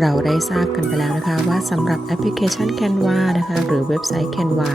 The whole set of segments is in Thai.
เราได้ทราบกันไปแล้วนะคะว่าสำหรับแอปพลิเคชัน Canva นะคะหรือเว็บไซต์ Canva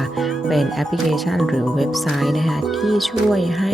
เป็นแอปพลิเคชันหรือเว็บไซต์นะคะที่ช่วยให้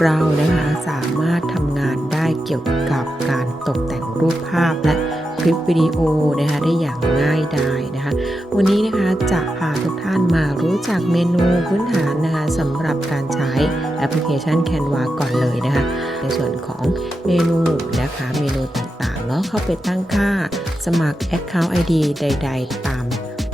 เรานะคะสามารถทำงานได้เกี่ยวกับการตกแต่งรูปภาพและคลิปวิดีโอนะคะได้อย่างง่ายดายนะคะ วันนี้นะคะจะพาทุกท่านมารู้จักเมนูพื้นฐานนะคะสำหรับการใช้แอปพลิเคชัน Canva ก่อนเลยนะคะในส่วนของเมนูนะคะเมนูต่าง เนาะเข้าไปตั้งค่าสมัคร Account ID ใด ๆ ตาม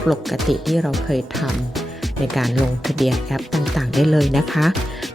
ปกติที่เราเคยทำในการลงทะเบียนแอปต่างๆ ได้เลยนะคะ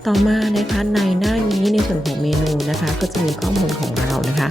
ต่อมานะคะในหน้านี้ในส่วนของเมนูนะคะ ก็จะมีข้อมูลของเรานะคะ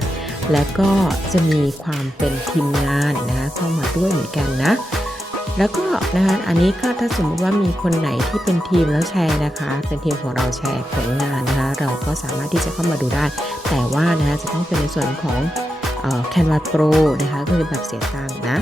และก็จะมีความเป็นทีมงานนะคะเข้ามาด้วยเหมือนกันนะแล้วก็นะคะอันนี้ก็ถ้าสมมติว่ามีคนไหนที่เป็นทีมแล้วแชร์นะคะ เป็นทีมของเราแชร์ผลงานนะคะ เราก็สามารถที่จะเข้ามาดูได้ แต่ว่านะคะจะต้องเป็นในส่วนของ เอ่อ Canva Pro นะคะก็คือแบบเสียตังค์นะ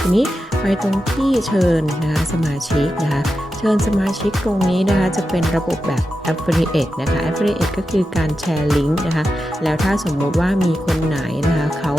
ทีนี้ไปตรงที่เชิญนะคะสมาชิกนะคะ เชิญสมาชิกตรงนี้นะคะจะเป็นระบบแบบ Affiliate นะคะ Affiliate ก็คือการแชร์ลิงก์นะคะ แล้วถ้าสมมุติว่ามีคนไหนนะคะเขา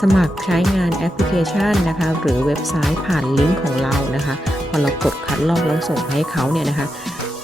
สมัครใช้งานแอปพลิเคชันนะคะ หรือเว็บไซต์ผ่านลิงก์ของเรานะคะ พอเรากดคัดลอกแล้วส่งให้เขาเนี่ยนะคะ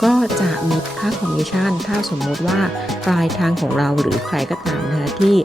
ก็จะมีค่าคอมมิชชั่น ถ้าสมมุติว่าปลายทางของเราหรือใครก็ตามนะคะที่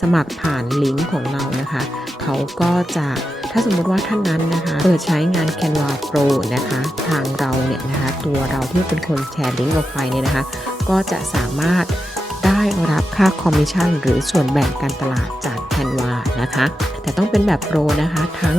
สมัครผ่านลิงก์ของเรานะคะ เขาก็จะถ้าสมมุติว่าท่านนั้นนะคะเปิดใช้งาน Canva Pro นะคะ ทางเราเนี่ยนะคะ ตัวเราที่เป็นคนแชร์ลิงก์ออกไปเนี่ยนะคะ ก็จะสามารถได้รับค่าคอมมิชชั่นหรือส่วนแบ่งการตลาดจาก Canva นะคะ แต่ต้องเป็นแบบโปรนะคะทั้ง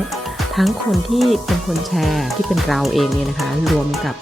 ทั้งคนที่เป็นคนแชร์ที่เป็นเราเองเนี่ยนะคะ รวมกับ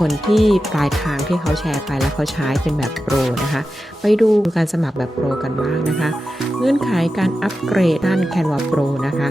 คนที่ปลายทางที่เขาแชร์ไปแล้วเขาใช้เป็นแบบโปรนะคะ ไปดูการสมัครแบบโปรกันบ้างนะคะ เงื่อนไขการอัปเกรดด้าน Canva Pro นะคะ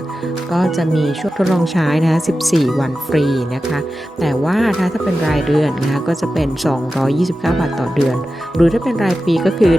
ก็จะมีช่วงทดลองใช้นะคะ14 วันฟรีนะคะ แต่ว่าถ้าถ้าเป็นรายเดือนนะคะก็จะเป็น 229 บาทต่อเดือน หรือถ้าเป็นรายปีก็คือ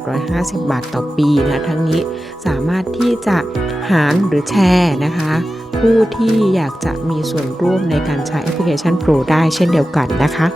1,850 บาทต่อปีนะ ทั้งนี้สามารถที่จะหารหรือแชร์นะคะ ผู้ที่อยากจะมีส่วนร่วมในการใช้แอปพลิเคชัน Pro ได้เช่นเดียวกันนะคะ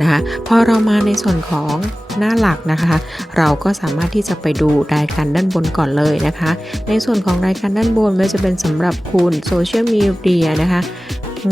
นะคะพอเรามาในส่วนของหน้าหลักนะคะ เราก็สามารถที่จะไปดูรายการด้านบนก่อนเลยนะคะ ในส่วนของรายการด้านบนไม่ว่าจะเป็นสำหรับคุณโซเชียลมีเดียนะคะ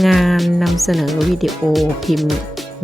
งานนำเสนอวิดีโอพิมพ์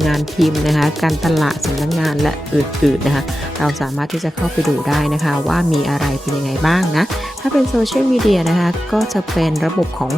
งานพิมพ์นะคะ การตลาดสำนักงานและอื่นๆนะคะ เราสามารถที่จะเข้าไปดูได้นะคะ ว่ามีอะไรเป็นยังไงบ้างนะ ถ้าเป็นโซเชียลมีเดียนะคะ ก็จะเป็นระบบของ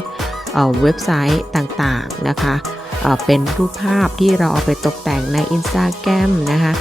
เอเว็บไซต์ต่างๆนะคะเเป็นรูปภาพที่เราเอาไปตกแต่งใน Instagram นะคะ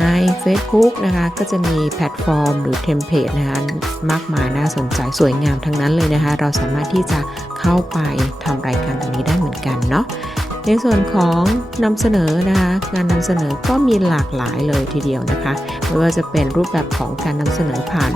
ใน Facebook นะคะก็จะมีแพลตฟอร์มหรือเทมเพลตนะคะมากมายน่าสนใจสวยงามทั้งนั้นเลยนะคะ เราสามารถที่จะเข้าไปทำรายการตรงนี้ได้เหมือนกันเนาะในส่วนของนำเสนอนะคะงานนำเสนอก็มีหลากหลายเลยทีเดียวนะคะ ไม่ว่าจะเป็นรูปแบบของการนำเสนอผ่าน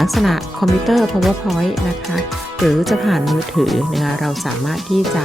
ลักษณะคอมพิวเตอร์ powerpoint นะคะ หรือจะผ่านมือถือนะคะเราสามารถที่จะ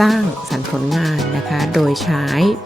สร้างสรรผลงานนะคะ โดยใช้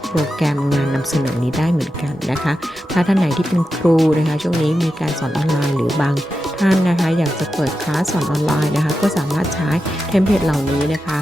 โปรแกรมงานนำเสนอนี้ได้เหมือนกันนะคะ ถ้าท่านไหนที่เป็นครูนะคะ ช่วงนี้มีการสอนออนไลน์หรือบางท่านนะคะ อยากจะเปิดคลาสสอนออนไลน์นะคะ ก็สามารถใช้เทมเพลตเหล่านี้นะคะ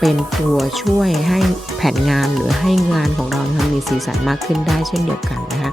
เป็นตัวช่วยให้แผนงานหรือให้งานของเรานะะมีสีสันมากขึ้นได้เช่นเดียวกันนะคะ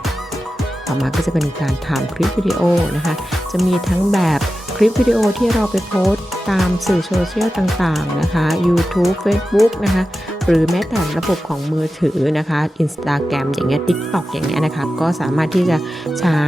ต่อมาก็จะเป็นการทำคลิปวิดีโอนะคะ จะมีทั้งแบบคลิปวิดีโอที่เราไปโพสต์ตามสื่อโซเชียลต่างๆนะคะ YouTube Facebook นะคะ หรือแม้แต่ระบบของมือถือนะคะ Instagram อย่างเงี้ย TikTok อย่างเงี้ยนะคะ ก็สามารถที่จะใช้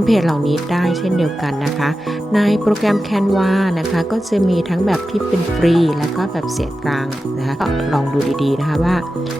มเพลตเหล่านี้ได้เช่นเดียวกันนะคะ ในโปรแกรม Canva นะคะก็จะมีทั้งแบบที่เป็นฟรี และก็แบบเสียตังค์นะคะก็ลองดูดีๆนะคะว่า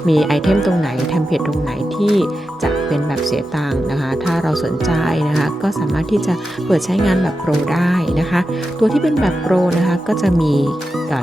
มีไอเทมตรงไหนเทมเพลตตรงไหนที่จะเป็นแบบเสียตังค์นะคะ ถ้าเราสนใจนะคะก็สามารถที่จะเปิดใช้งานแบบโปรได้นะคะ ตัวที่เป็นแบบโปรนะคะก็จะมี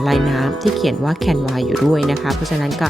ลายน้ำที่เขียนว่า Canva อยู่ด้วยนะคะ เพราะฉะนั้นก็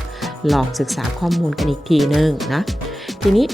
ลองศึกษาข้อมูลกันอีกทีนึงนะทีนี้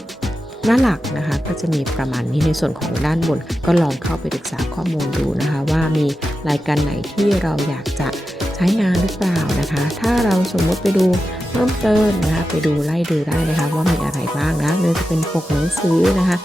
หน้าหลักนะคะก็จะมีประมาณนี้ในส่วนของด้านบน ก็ลองเข้าไปศึกษาข้อมูลดูนะคะ ว่ามีรายการไหนที่เราอยากจะใช้งานหรือเปล่านะคะ ถ้าเราสมมติไปดูเพิ่มเติมนะคะไปดูไล่ดูได้นะคะ ว่ามีอะไรบ้างนะไม่ว่าจะเป็นปกหนังสือนะคะ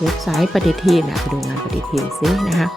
เว็บไซต์ปฏิทินนะไปดูงานปฏิทินซินะคะ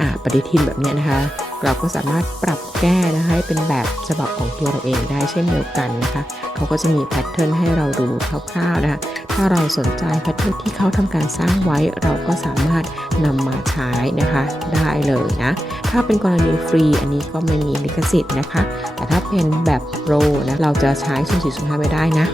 อ่าปฏิทินแบบเนี้ยนะคะ เราก็สามารถปรับแก้นะคะให้เป็นแบบฉบับของตัวเราเองได้เช่นเดียวกันนะคะเขาก็จะมีแพทเทิร์นให้เราดูคร่าวๆนะคะถ้าเราสนใจแพทเทิร์นที่เขาทำการสร้างไว้ เราก็สามารถนำมาใช้นะคะได้เลยนะถ้าเป็นกรณีฟรีอันนี้ก็ไม่มีลิขสิทธิ์นะคะ แต่ถ้าเป็นแบบโปรนะเราจะใช้0 4 0 5ไม่ได้นะ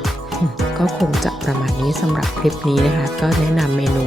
ก็คงจะประมาณนี้สำหรับคลิปนี้นะคะ ก็แนะนำเมนู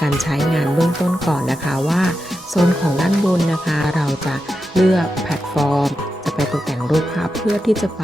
การใช้งานเบื้องต้นก่อนนะคะว่า โซนของด้านบนนะคะ เราจะเลือกแพลตฟอร์ม จะไปตกแต่งรูปภาพเพื่อที่จะไป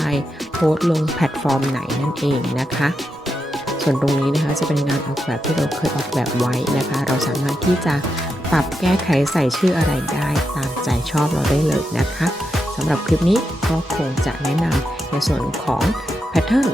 โพสต์ลงแพลตฟอร์มไหนนั่นเองนะคะ ส่วนตรงนี้นะคะจะเป็นงานออกแบบที่เราเคยออกแบบไว้นะคะ เราสามารถที่จะปรับแก้ไขใส่ชื่ออะไรได้ตามใจชอบเราได้เลยนะคะสำหรับคลิปนี้ก็คงจะแนะนำในส่วนของแพทเทิร์น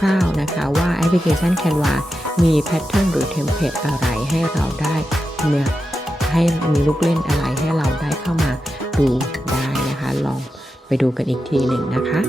คร่าวๆนะคะ ว่าแอปพลิเคชัน Canva มีแพทเทิร์นหรือเทมเพลตอะไรให้เราได้เนี่ย ให้มีลูกเล่นอะไรให้เราได้เข้ามาดูได้นะคะ ลองไปดูกันอีกทีหนึ่งนะคะ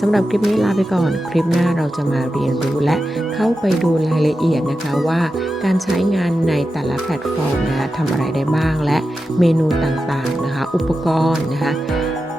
สำหรับคลิปนี้ลาไปก่อน คลิปหน้าเราจะมาเรียนรู้และเข้าไปดูรายละเอียดนะคะว่าการใช้งานในแต่ละแพลตฟอร์มนะคะทำอะไรได้บ้างและเมนูต่างๆนะคะ อุปกรณ์นะคะ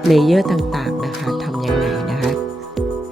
เลเยอร์ต่างๆนะคะทำยังไงนะคะ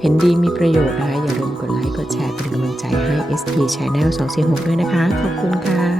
เห็นดีมีประโยชน์นะคะ อย่าลืมกดไลค์ กดแชร์เป็นกำลังใจให้ ST Channel 246 ด้วยนะคะ ขอบคุณค่ะ